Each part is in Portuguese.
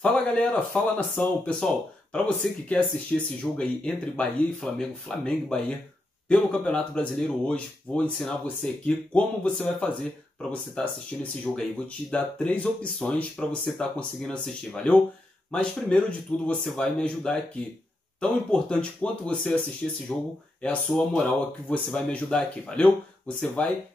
Fala galera, fala nação, pessoal. Para você que quer assistir esse jogo aí entre Bahia e Flamengo, Flamengo e Bahia, pelo Campeonato Brasileiro hoje, vou ensinar você aqui como você vai fazer para você estar tá assistindo esse jogo aí. Vou te dar três opções para você estar tá conseguindo assistir, valeu? Mas primeiro de tudo, você vai me ajudar aqui. Tão importante quanto você assistir esse jogo é a sua moral que você vai me ajudar aqui, valeu? Você vai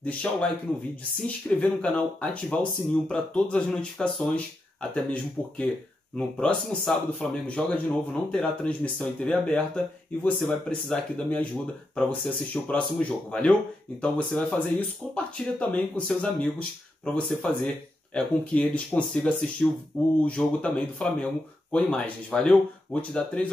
deixar o like no vídeo, se inscrever no canal, ativar o sininho para todas as notificações até mesmo porque no próximo sábado o Flamengo joga de novo, não terá transmissão em TV aberta e você vai precisar aqui da minha ajuda para você assistir o próximo jogo, valeu? Então você vai fazer isso, compartilha também com seus amigos para você fazer é, com que eles consigam assistir o, o jogo também do Flamengo com imagens, valeu? Vou te dar três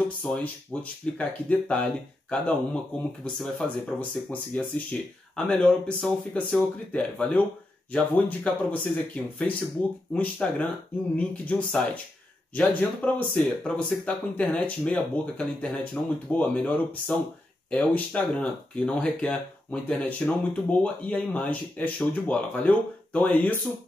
opções, vou te explicar aqui detalhe, cada uma, como que você vai fazer para você conseguir assistir. A melhor opção fica a seu critério, valeu? Já vou indicar para vocês aqui um Facebook, um Instagram e um link de um site. Já adianto para você, para você que está com internet meia boca, aquela internet não muito boa, a melhor opção é o Instagram, que não requer uma internet não muito boa e a imagem é show de bola, valeu? Então é isso.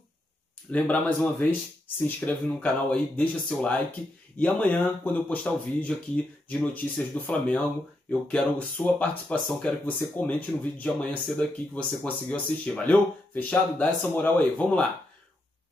Lembrar mais uma vez, se inscreve no canal aí, deixa seu like e amanhã, quando eu postar o vídeo aqui de notícias do Flamengo, eu quero sua participação, quero que você comente no vídeo de amanhã cedo aqui que você conseguiu assistir. Valeu? Fechado? Dá essa moral aí. Vamos lá.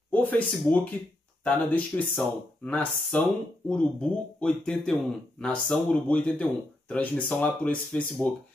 O Facebook tá na descrição. Nação Urubu 81. Nação Urubu 81. Transmissão lá por esse Facebook.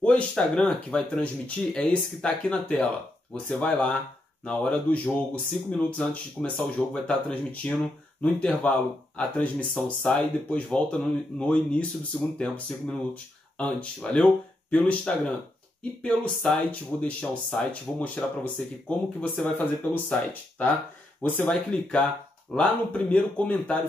O Instagram que vai transmitir é esse que está aqui na tela. Você vai lá na hora do jogo, cinco minutos antes de começar o jogo, vai estar tá transmitindo no intervalo, a transmissão sai e depois volta no, no início do segundo tempo, 5 minutos antes, valeu? Pelo Instagram. E pelo site, vou deixar o site, vou mostrar para você aqui como que você vai fazer pelo site, tá? Você vai clicar lá no primeiro comentário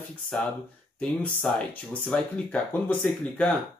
fixado, tem um site. Você vai clicar. Quando você clicar,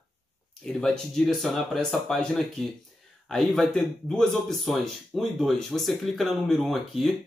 ele vai te direcionar para essa página aqui. Aí vai ter duas opções, 1 um e 2. Você clica na número 1 um aqui,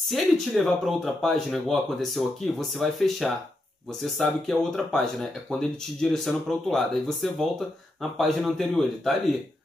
se ele te levar para outra página, igual aconteceu aqui, você vai fechar. Você sabe que é outra página, é quando ele te direciona para outro lado. Aí você volta na página anterior, ele está ali.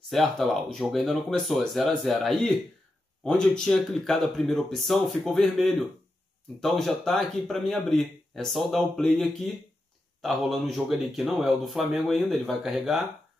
Certo? Olha lá, o jogo ainda não começou, 0 a 0 Aí, onde eu tinha clicado a primeira opção, ficou vermelho. Então já está aqui para mim abrir. É só dar o play aqui. Tá rolando um jogo ali que não é o do Flamengo ainda, ele vai carregar.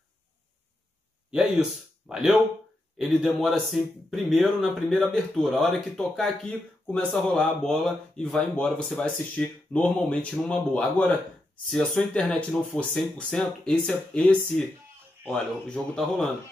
E é isso. Valeu? Ele demora assim primeiro na primeira abertura. A hora que tocar aqui, começa a rolar a bola e vai embora. Você vai assistir normalmente numa boa. Agora, se a sua internet não for 100%, esse, esse olha, o jogo está rolando.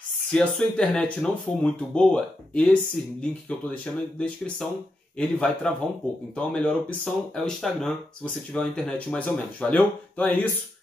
Se a sua internet não for muito boa, esse link que eu estou deixando na descrição, ele vai travar um pouco. Então a melhor opção é o Instagram, se você tiver uma internet mais ou menos. Valeu? Então é isso.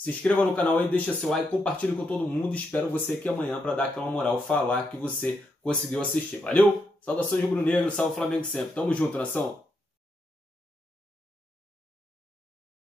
Se inscreva no canal aí, deixa seu like, compartilhe com todo mundo. Espero você aqui amanhã para dar aquela moral, falar que você conseguiu assistir. Valeu? Saudações rubro-negro, salve Flamengo sempre. Tamo junto, nação.